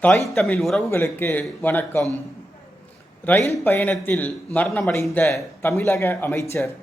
தாய் தமிழ் உறவுகளுக்கு வணக்கம். ரயில் பயணத்தில் மரணமடைந்த தமிழக அமைச்சர்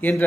என்ற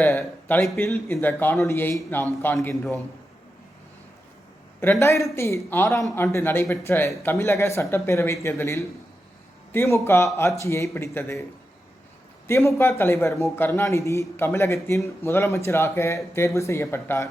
தலைப்பில் இந்த காணொளியை நாம் காண்கின்றோம். ரெண்டாயிரத்தி ஆறாம் ஆண்டு நடைபெற்ற தமிழக சட்டப்பேரவைத் தேர்தலில் திமுக ஆட்சியை பிடித்தது. திமுக தலைவர் மு. கருணாநிதி தமிழகத்தின் முதலமைச்சராக தேர்வு செய்யப்பட்டார்.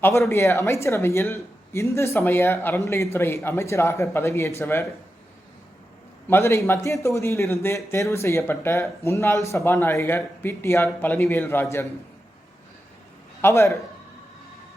அவருடைய அமைச்சரவையில் இந்து சமய அறநிலையத்துறை அமைச்சராக பதவியேற்றவர். மதுரை மத்திய தொகுதியிலிருந்து தேர்வு செய்யப்பட்ட முன்னாள் சபாநாயகர் பிடிஆர் பழனிவேல் ராஜன் அவர்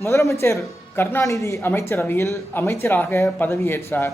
முதலமைச்சர் கருணாநிதி அமைச்சரவையில் அமைச்சராக பதவியேற்றார்.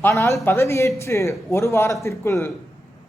ஆனால் பதவியேற்று ஒரு வாரத்திற்குள்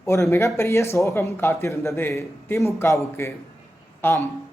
ஒரு மிகப்பெரிய சோகம் காத்திருந்தது திமுகவுக்கு. ஆம்.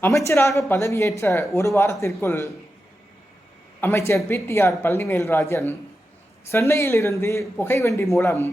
அமைச்சராக பதவியேற்ற ஒரு வாரத்திற்குள் அமைச்சர் பிடிஆர் பழனிவேல் ராஜன் சென்னையிலிருந்து புகைவண்டி மூலம்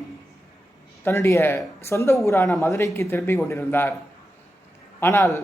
தன்னுடைய சொந்த ஊரான மதுரைக்கு திரும்பிக் கொண்டிருந்தார். ஆனால்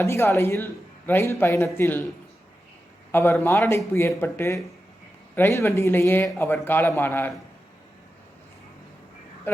அதிகாலையில் ரயில் பயணத்தில் அவர் மாரடைப்பு ஏற்பட்டு ரயில் வண்டியிலேயே அவர் காலமானார்.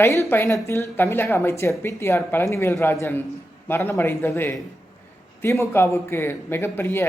ரயில் பயணத்தில் தமிழக அமைச்சர் பிடிஆர் பழனிவேல்ராஜன் மரணமடைந்தது. திமுகவுக்கு மிகப்பெரிய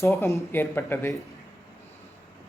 சோகம் ஏற்பட்டது.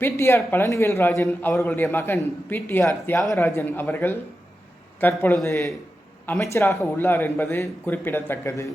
பிடிஆர் பழனிவேல் ராஜன் அவர்களுடைய மகன் பிடிஆர் தியாகராஜன் அவர்கள் தற்பொழுது அமைச்சராக உள்ளார் என்பது குறிப்பிடத்தக்கது.